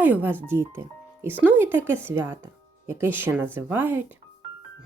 Вітаю вас, діти! Існує таке свято, яке ще називають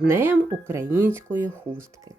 Днем української хустки.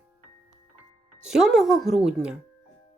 7 грудня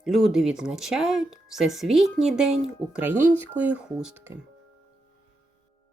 люди відзначають Всесвітній день української хустки.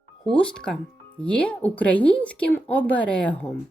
Хустка є українським оберегом,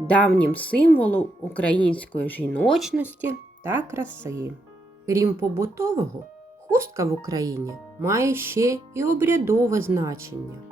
давнім символом української жіночності та краси. Крім побутового, хустка в Україні має ще і обрядове значення.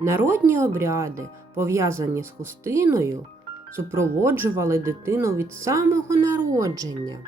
Народні обряди, пов'язані з хустиною, супроводжували дитину від самого народження.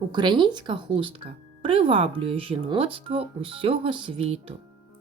Українська хустка приваблює жіноцтво усього світу,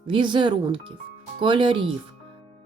візерунків, кольорів,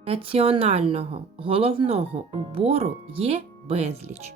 національного головного убору є безліч.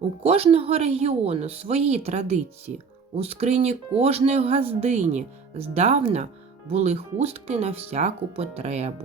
У кожного регіону свої традиції. У скрині кожної газдині здавна були хустки на всяку потребу.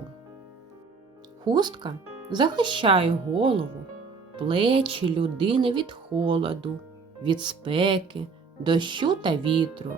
Хустка захищає голову, плечі людини від холоду, від спеки, дощу та вітру.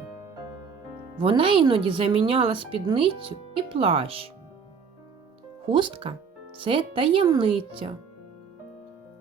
Вона іноді заміняла спідницю і плащ. Хустка це таємниця.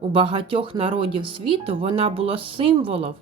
У багатьох народів світу вона була символом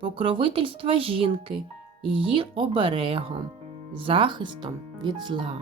покровительства жінки, її оберегом, захистом від зла.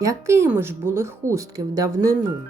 Якими ж були хустки в давнину?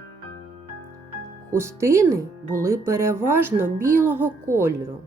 Хустини були переважно білого кольору.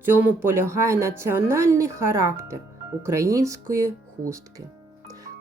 В цьому полягає національний характер української хустки.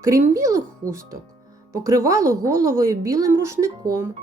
Крім білих хусток, покривали головою білим рушником.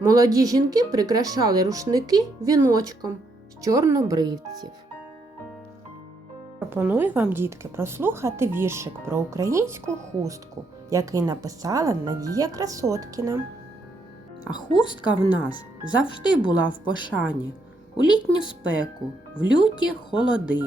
Молоді жінки прикрашали рушники віночком чорнобривців. Пропоную вам, дітки, прослухати віршик про українську хустку, який написала Надія Красоткіна. А хустка в нас завжди була в пошані, у літню спеку, в люті холоди.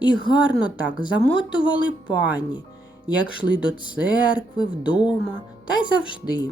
І гарно так замотували пані, як йшли до церкви, вдома та й завжди.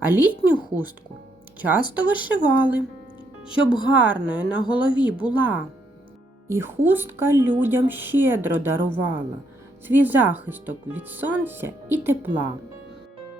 А літню хустку часто вишивали, щоб гарною на голові була. І хустка людям щедро дарувала свій захисток від сонця і тепла,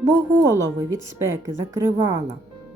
бо голови від спеки закривала,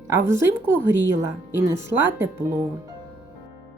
а взимку гріла і несла тепло.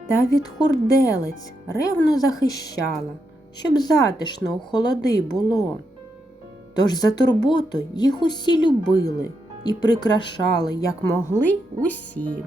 Та від хурделець ревно захищала, щоб затишно у холоди було. Тож за турботу їх усі любили і прикрашали, як могли усі.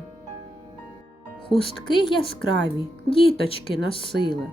Хустки яскраві діточки носили,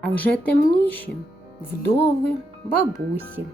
а вже темніші вдови, бабусі.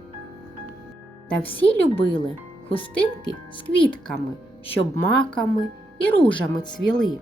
Та всі любили хустинки з квітками, щоб маками і ружами цвіли.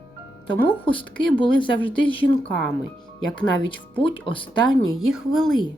Тому хустки були завжди з жінками, як навіть в путь останню їх вели.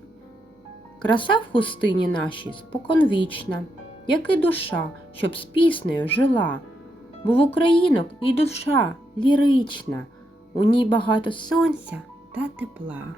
Краса в хустині нашій споконвічна, як і душа, щоб з піснею жила, бо в українок і душа лірична, у ній багато сонця та тепла.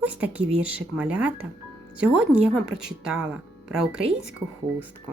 Ось такий віршик малята. Сьогодні я вам прочитала про українську хустку.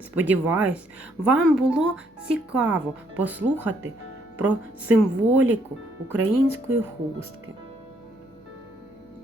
Сподіваюсь, вам було цікаво послухати про символіку української хустки.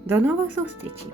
До нових зустрічей!